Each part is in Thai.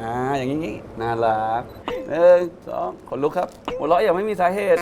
อ่าอย่างนี้น่ารักหนึ่งสองขนลุกครับหัวเราะอย่างไม่มีสาเหตุ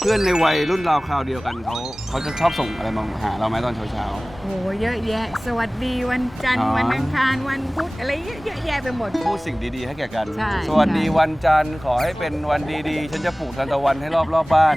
เพื่อนในวัยรุ่นราวคราวเดียวกันเขาเขาจะชอบส่งอะไรมาหาเราไหมตอนเช้าโอ้โหเยอะแยะ สวัสดีวันจันทอ๋ร์อ วันอังคารวันพุธอะไรเยอะเยอะแยะไปหมดๆพูดสิ่งดีๆให้แก่กัน ใช่สวัสดีใช่วันจันทร์ขอให้เป็นวันดีๆ ฉันจะปลูกทานตะวันให้รอบๆบ้าน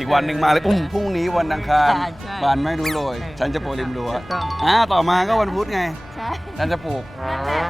อีกวันหนึ่งมาเลยปุ้มพรุ่งนี้วันอังคารใช่ใช่บานไม่รู้โรย ใช่ฉันจะโปรยริมรั้วถูกต้อง อ่าต่อมาก็วันพุธไง ใช่ฉันจะปลูก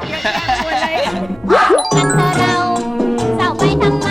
เยอะแยะหมดเลย กันเถอะเราเศร้าไปทำไม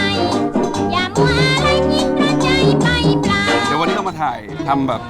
อย่ามัวอะไรคิดกระใจไปเปล่า เดี๋ยววันนี้ต้องมาถ่ายทำแบบ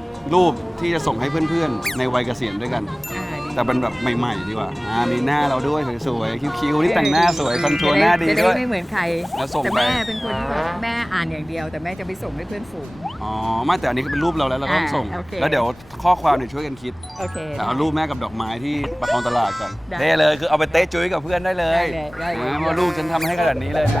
รูปที่จะส่งให้เพื่อนๆ ในวัยเกษียณด้วยกัน อ่าดี แต่เป็นแบบใหม่ๆดีกว่าอ่ามีหน้าเราด้วยสวยๆคิ้วๆนี่แต่งหน้าสวยคอนโทรลหน้าดีจะด้วย ไม่เหมือนใครแล้วส่งแต่ไปแม่เป็นคนที่แบบแม่อ่านอย่างเดียว แต่แม่จะไปส่งให้เพื่อนฝูง อ๋อไม่แต่อันนี้ก็เป็นรูปเราแล้วเราต้องอ่าส่งโอเค แล้วเดี๋ยวข้อความเนี่ยช่วยกันคิดโอเค แต่เอารูปแม่กับดอกไม้ที่ประคองตลาดก่อนได้เท่เลยคือเอาไปเตะจุ้ยกับเพื่อนได้เลยได้เลยได้เลยนะว่าลูกฉันทำให้ขนาดนี้เลยน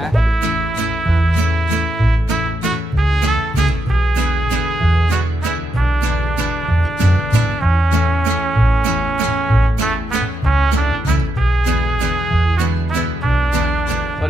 ะ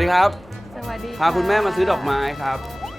ดีครับ สวัสดีพาคุณแม่มาซื้อดอกไม้ครับ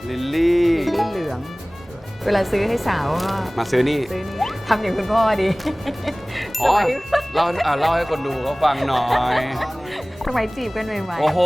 ลิลลี่ลิลลี่เหลือง เวลาซื้อให้สาวก็มาซื้อนี่ ซื้อนี่ทำอย่างคุณพ่อดี อ๋อเล่าอ่าเล่าให้คนดูเขาฟังหน่อย สมัยจีบกันใหม่โอ้โห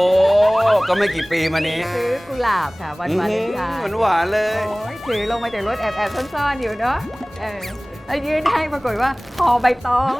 ก็ไม่กี่ปีมานี้ๆซื้อกุหลาบค่ะวันวาเลนไทน์หวานหวานๆเลย โอ้ยถือลงมาจากรถแอบแอบๆซ่อนๆอยู่เนาะเออแล้วยื่นให้ปรากฏว่าห่อใบตอง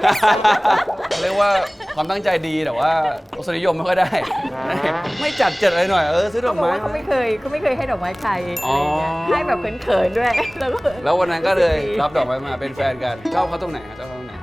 เรียกว่าความตั้งใจดีแต่ว่ารสนิยมไม่ค่อยได้ ไม่จัดเจ็ดอะไรหน่อยเออซื้อดอกไม้เขาไม่เคยเขาไม่เคยให้ดอกไม้ใครอ๋ออะไรอย่างเงี้ยให้แบบเขินๆด้วย แล้วก็แล้ววันนั้นก็เลยรับดอกไม้มาเป็นแฟนกันชอบเขาตรงไหนครับชอบเขาตรงไหน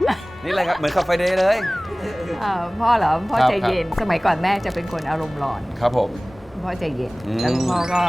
นี่อะไรครับเหมือนขับไฟเดย์เลย เอ่อพ่อเหรอพ่อครับ ใจเย็น สมัยก่อนแม่จะเป็นคนอารมณ์ร้อนครับผม พ่อใจเย็น อืม แล้วคุณพ่อก็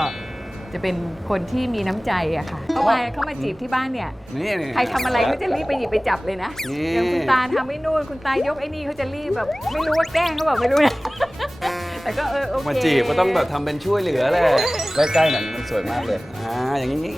จะเป็นคนที่มีน้ำใจอะค่ะเขามาเขามาจีบที่บ้านเนี่ย นี่นี่ ใครทำอะไรเขาจะรีบไปหยิบไปจับเลยนะนี่ อย่างคุณตาทำไอ้นู่นคุณตายกไอ้นี่เขาจะรีบแบบ ไม่รู้ว่าแกล้งเขาแบบไม่รู้นะ แต่ก็เออโอเคมาจีบก็ต้องแบบทำเป็นช่วยเหลือแหละใกล้ๆหน่อยนี่มันสวยมากเลยอ่าอย่างนี้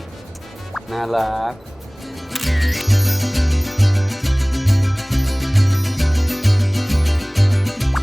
น่ารัก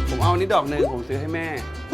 ผมเอาอันนี้ดอกหนึ่งผมซื้อให้แม่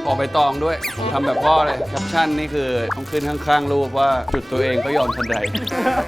ขอใบตองด้วยผมทำแบบพ่อเลยแคปชั่นนี่คือต้องขึ้นข้างๆรูปว่าจุดตัวเองก็ยอมทันใด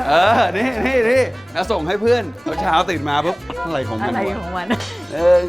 เออนี่นี่นี่แล้วส่งให้เพื่อนเช้าๆตื่นมาปุ๊บอะไรของมันอะไรวะของมัน หนึ่ง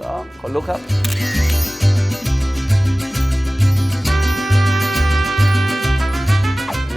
สองขนลุกครับ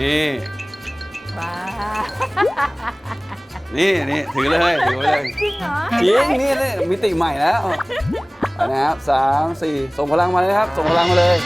นี่ บ้า นี่นี่ถือเลยถือไว้เลย จริงเหรอ จริงนี่นี่มิติใหม่แล้วเอา นะครับสามสี่ส่งพลังมาเลยครับ ส่งพลังมาเลย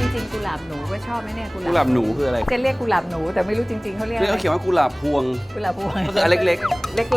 จริงๆกุหลาบหนูก็ชอบไหมเนี่ยกุหลาบกุหลาบหนูคืออะไรจะเรียกกุหลาบหนูแต่ไม่รู้จริงๆเขาเรียกนี่อะไรเขาเขียนว่ากุหลาบพวง กุหลาบพวงก็คืออันเล็ก เ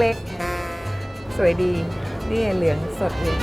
ล็กๆ สวยดี นี่เหลืองสดเลย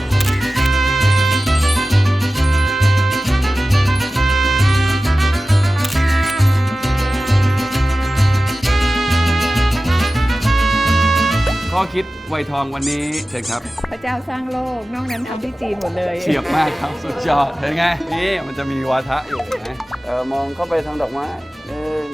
อคิดไวยทองวันนี้เชิญครับพระเจ้าสร้างโลก นอกนั้นทำที่จีนหมดเลยเฉียบมากครับสุดยอดเห็นไงนี่มันจะมีวาทะอยู่นะเออมองเข้าไปทางดอกไม้หนึ่ง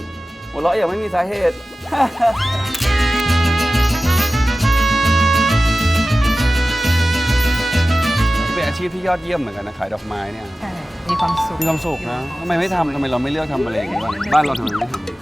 หัวเราะอย่างไม่มีสาเหตุ เป็นอาชีพที่ยอดเยี่ยมเหมือนกันนะขายดอกไม้เนี่ยใช่มีความสุขมีความสุขนะทำไมไม่ทำทำไมเราไม่เลือกทำอะไรอย่างนี้บ้างบ้านเราทำไมไม่ทำดี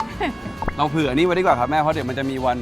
เราเผื่อนี่ไว้ดีกว่าครับแม่เพราะเดี๋ยวมันจะมีวัน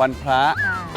วันพระ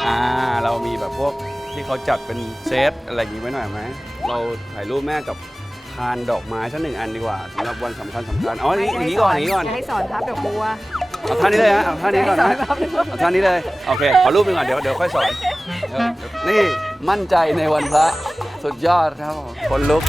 อ่าเรามีแบบพวกที่เขาจัดเป็นเซตอะไรอย่างงี้ไว้หน่อยไหมเราถ่ายรูปแม่กับทานดอกไม้สักหนึ่งอันดีกว่าสำหรับวันสำคัญสำคัญอ๋อนี่อย่างนี้ก่อนอย่างนี้ก่อนจะให้สอนพับดอกบัวเอาท่านี้เลยฮะเอาท่านี้ก่อนนะให้สอนพับดอกบัวเอาท่านี้เลยโอเคขอรูปหนึ่งก่อนเดี๋ยวเดี๋ยวค่อยสอนเดี๋ยวเดี๋ยวนี่มั่นใจในวันพระสุดยอดครับคนลุก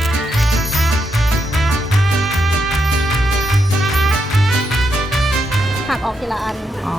หักออกทีละอันอ๋อ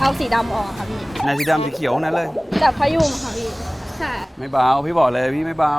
เอาสีดำออกค่ะพี่ นายสีดำสีเขียวนั่นเลย จับพยุงค่ะพี่ใช่ไม่เบาพี่บอกเลยพี่ไม่เบา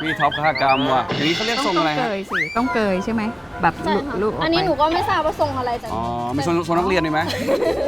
พี่ท็อปคากรรมว่ะอย่างนี้เขาเรียกต้องทรงต้ออะงไรเกฮะยสิ ต้องเกยใช่ไหม แบบใช่ค่ะลูกกไปอันนี้หนูก็ไม่ทราบว่าทรงอะไรแต่อ๋อมีทรงทรงนักเรียนมีไหม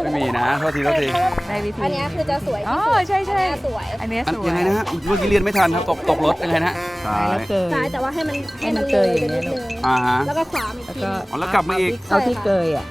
ไม่มีนะโทษทีโทษทีได้วิธี อันเนี้ยคือจะสวยอ๋อที่สุดใช่ใช่อันเนี้ยสวยอันเนี้ยอันสวยยังไงนะฮะเมื่อกี้เรียนไม่ทันครับตกตกรถยังไงนะฮะซ้ายแล้วเกย ซ้ายแต่ว่าให้มันให้มันเลเกยยอไปย่างเงี้นิยดนึงอ่าฮะแล้วก็ขวาอีกแล้วทีก็ อ๋อแล้วกลับมาอีก เอาที่เกยอะ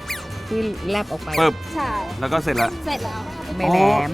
ที่แลบออกไปปึ๊บใช่แล้วก็เสร็จละเสร็จแล้ว ไม่แหลม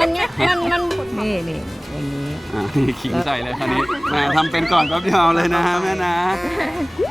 มันเนี้ยมันมันนี่นี่อย่างนี้อ่านี่ขิงใส่เลยคราวนี้แม่ทำเป็นก่อนแป๊บเดียวเอาเลยนะแม่นะ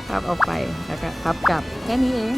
พับออกไปแล้วก็พับกลับแค่นี้เอง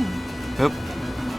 ปึ๊บ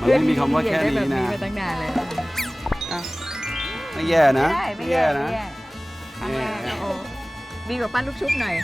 มันไม่มีคำว่าแค่เพื่อนี้ที่นะอยากได้แบบมาตั้งนานเลยอะไม่แย่นะไม่ได้ไม่แย่แย่นะไม่แย่ครั้งแรกอะโอ้ดีกว่าปั้นลูกชุบหน่อย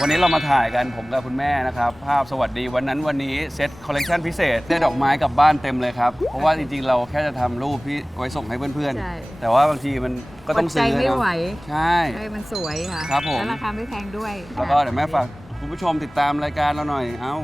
วันนี้เรามาถ่ายกันผมกับคุณแม่นะครับ ภาพสวัสดีวันนั้นวันนี้เซตคอลเลกชันพิเศษได้ดอกไม้กลับบ้านเต็มเลยครับ เพราะว่าจริงๆ เราแค่จะทำรูปที่ไว้ส่งให้เพื่อนใช่ ๆ แต่ว่าบางทีมันก็ต้องดใจซื้อไม่เนาะไหวใช่ใช่มันสวยค่ะครับผม แล้วราคาไม่แพงด้วยแล้วก็เดี๋ยวแม่ฝากคุณผู้ชมติดตามรายการเราหน่อย เอ้า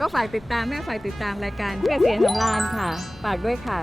ก็ฝากติดตามแม่ฝากติดตามรายการเพื่อเสียงสำราญค่ะฝากด้วยค่ะ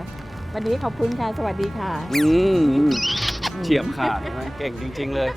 วันนี้ขอบคุณค่ะ สวัสดีค่ะ อืมเฉียบขาดใช่ไหมเก่งจริง ๆ เลย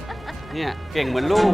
เนี่ยเก่งเหมือนลูก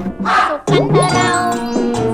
สุขกันเถอะเรา